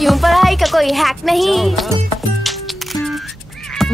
क्यों पढ़ाई का कोई हैक नहीं?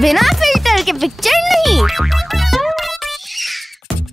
बिना फ़िल्टर के पिक्चर नहीं।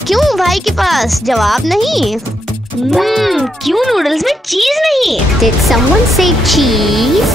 क्यों भाई के पास जवाब नहीं? hmm, क्यों नूडल्स में चीज़ नहीं? Did someone say cheese?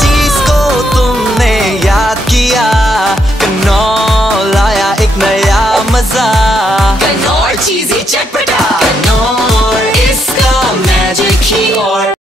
चीज़ को तुमने याद किया कनौल आया एक नया मज़ा। कनौर चीजी चटपटा।